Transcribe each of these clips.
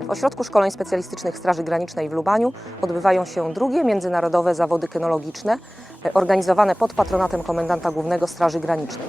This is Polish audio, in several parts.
W Ośrodku Szkoleń Specjalistycznych Straży Granicznej w Lubaniu odbywają się drugie międzynarodowe zawody kynologiczne e, organizowane pod patronatem Komendanta Głównego Straży Granicznej.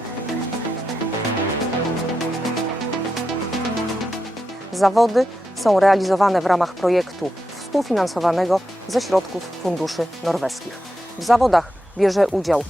Zawody są realizowane w ramach projektu współfinansowanego ze środków funduszy norweskich. W zawodach bierze udział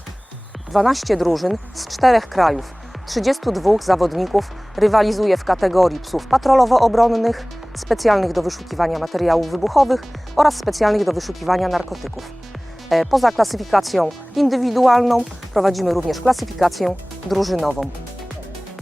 12 drużyn z czterech krajów. 32 zawodników rywalizuje w kategorii psów patrolowo-obronnych, specjalnych do wyszukiwania materiałów wybuchowych oraz specjalnych do wyszukiwania narkotyków. E, Poza klasyfikacją indywidualną prowadzimy również klasyfikację drużynową.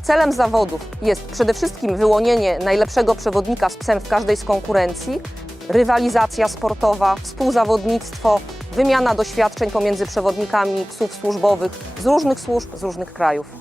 Celem zawodów jest przede wszystkim wyłonienie najlepszego przewodnika z psem w każdej z konkurencji, rywalizacja sportowa, współzawodnictwo, wymiana doświadczeń pomiędzy przewodnikami psów służbowych z różnych służb, z różnych krajów.